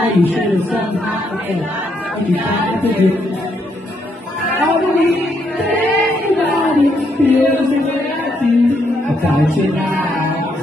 By now you have to do. That anybody feels the way I do about you now.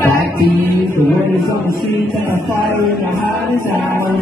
Back to you, the word is on the street and the fire in the heart is out.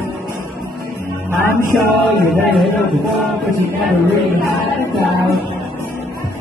I'm sure you never heard before, but you never really had a doubt.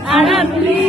I don't believe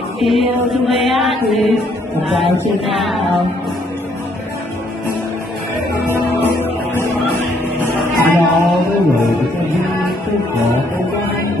it feels the way I do about you now. And all the roads that have to walk around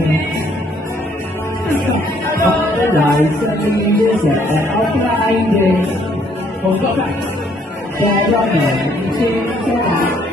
All the lights that lead that are blinding. Oh, go back. There are many things that I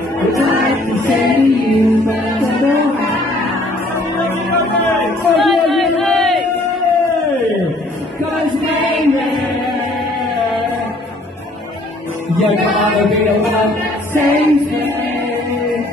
You gotta be the one Satan.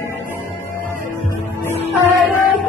I love